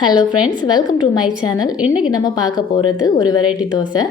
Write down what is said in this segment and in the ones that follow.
Hello friends welcome to my channel இன்றைக்கி நம்ம பார்க்க போகிறது ஒரு வெரைட்டி தோசை.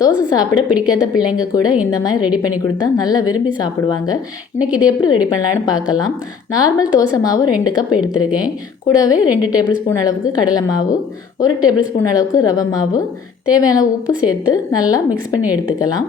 தோசை சாப்பிட பிடிக்காத பிள்ளைங்க கூட இந்த மாதிரி ரெடி பண்ணி கொடுத்தா நல்லா விரும்பி சாப்பிடுவாங்க. இன்றைக்கி இது எப்படி ரெடி பண்ணலான்னு பார்க்கலாம். நார்மல் தோசை மாவு ரெண்டு கப் எடுத்திருக்கேன். கூடவே ரெண்டு டேபிள் ஸ்பூன் அளவுக்கு கடலை மாவு ஒரு டேபிள் ஸ்பூன் அளவுக்கு ரவை மாவு தேவையான உப்பு சேர்த்து நல்லா மிக்ஸ் பண்ணி எடுத்துக்கலாம்.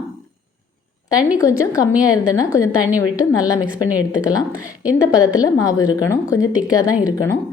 தண்ணி கொஞ்சம் கம்மியாக இருந்ததுன்னா கொஞ்சம் தண்ணி விட்டு நல்லா மிக்ஸ் பண்ணி எடுத்துக்கலாம். இந்த பதத்தில் மாவு இருக்கணும் கொஞ்சம் திக்காக தான் இருக்கணும்.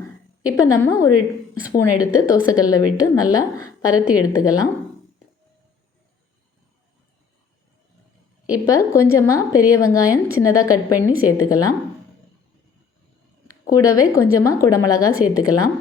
இப்போ நம்ம ஒரு ஸ்பூன் எடுத்து தோசைக்கல்லில் விட்டு நல்லா பரத்தி எடுத்துக்கலாம். இப்போ கொஞ்சமாக பெரிய வெங்காயம் சின்னதாக கட் பண்ணி சேர்த்துக்கலாம். கூடவே கொஞ்சமாக குடமிளகா சேர்த்துக்கலாம்.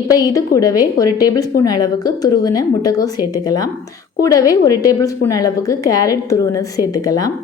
இப்போ இது கூடவே ஒரு டேபிள் ஸ்பூன் அளவுக்கு துருவின முட்டைக்கோஸ் சேர்த்துக்கலாம். கூடவே ஒரு டேபிள் ஸ்பூன் அளவுக்கு கேரட் துருவினது சேர்த்துக்கலாம்.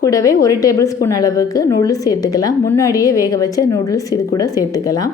கூடவே ஒரு டேபிள் ஸ்பூன் அளவுக்கு நூடுல்ஸ் சேர்த்துக்கலாம். முன்னாடியே வேக வச்ச நூடுல்ஸ் இது கூட சேர்த்துக்கலாம்.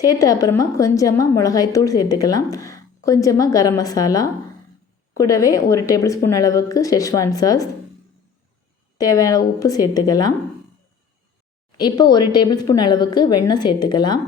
சேர்த்து அப்புறமா கொஞ்சமாக மிளகாய்த்தூள் சேர்த்துக்கலாம். கொஞ்சமாக கரம் மசாலா. கூடவே ஒரு டேபிள் ஸ்பூன் அளவுக்கு ஷெஷ்வான் சாஸ் தேவையான உப்பு சேர்த்துக்கலாம். இப்போ ஒரு டேபிள் ஸ்பூன் அளவுக்கு வெண்ணெய் சேர்த்துக்கலாம்.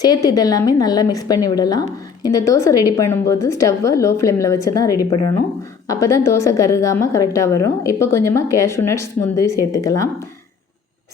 சேர்த்து இதெல்லாமே நல்லா மிக்ஸ் பண்ணி விடலாம். இந்த தோசை ரெடி பண்ணும்போது ஸ்டவ்வை லோ ஃப்ளேமில் வச்சு தான் ரெடி பண்ணணும். அப்போ தான் தோசை கருகாமல் கரெக்டாக வரும். இப்போ கொஞ்சமாக கேஷ்யூ நட்ஸ் முந்திரி சேர்த்துக்கலாம்.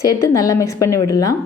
சேர்த்து நல்லா மிக்ஸ் பண்ணி விடலாம்.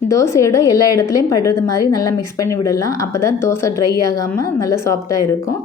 தோசையோட எல்லா இடத்துலையும் படுறது மாதிரி நல்லா மிக்ஸ் பண்ணி விடலாம். அப்போ தான் தோசை ட்ரை ஆகாமல் நல்லா சாஃப்டாக இருக்கும்.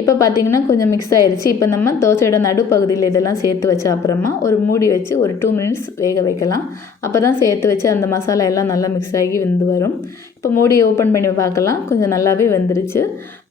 இப்போ பார்த்திங்கன்னா கொஞ்சம் மிக்ஸ் ஆயிடுச்சு இப்போ நம்ம தோசையோட நடுப்பகுதியில் இதெல்லாம் சேர்த்து வச்ச அப்புறமா ஒரு மூடி வச்சு ஒரு டூ மினிட்ஸ் வேக வைக்கலாம். அப்போ தான் சேர்த்து வச்சு அந்த மசாலா எல்லாம் நல்லா மிக்ஸ் ஆகி வெந்து வரும். இப்போ மூடியை ஓப்பன் பண்ணி பார்க்கலாம். கொஞ்சம் நல்லாவே வெந்துருச்சு.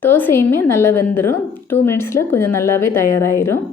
தோசையுமே நல்லா வெந்துடும் டூ மினிட்ஸில் கொஞ்சம் நல்லாவே தயாராகிடும்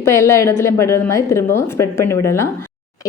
இப்போ எல்லா இடத்துலையும் படுறது மாதிரி திரும்பவும் ஸ்ப்ரெட் பண்ணி விடலாம்.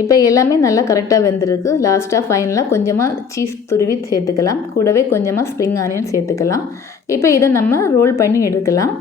இப்போ எல்லாமே நல்லா கரெக்டாக வெந்திருக்கு. லாஸ்ட்டாக ஃபைனலாக கொஞ்சமாக சீஸ் துருவி சேர்த்துக்கலாம். கூடவே கொஞ்சமாக ஸ்ப்ரிங் ஆனியன் சேர்த்துக்கலாம். இப்போ இதை நம்ம ரோல் பண்ணி எடுக்கலாம்.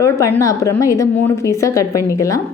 ரோல் பண்ண அப்புறமா இதை மூணு பீஸாக கட் பண்ணிக்கலாம்.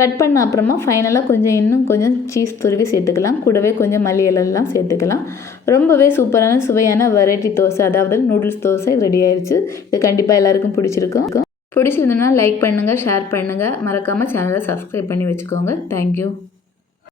கட் பண்ண அப்புறமா ஃபைனலாக கொஞ்சம் இன்னும் கொஞ்சம் சீஸ் துருவி சேர்த்துக்கலாம். கூடவே கொஞ்சம் மல்லி இலெல்லாம் சேர்த்துக்கலாம். ரொம்பவே சூப்பரான சுவையான வெரைட்டி தோசை அதாவது நூடுல்ஸ் தோசை ரெடி ஆயிடுச்சு இது கண்டிப்பாக எல்லாருக்கும் பிடிச்சிருக்கும். பிடிச்சிருந்ததுன்னா லைக் பண்ணுங்கள் ஷேர் பண்ணுங்கள் மறக்காமல் சேனலை சப்ஸ்கிரைப் பண்ணி வச்சுக்கோங்க. தேங்க்யூ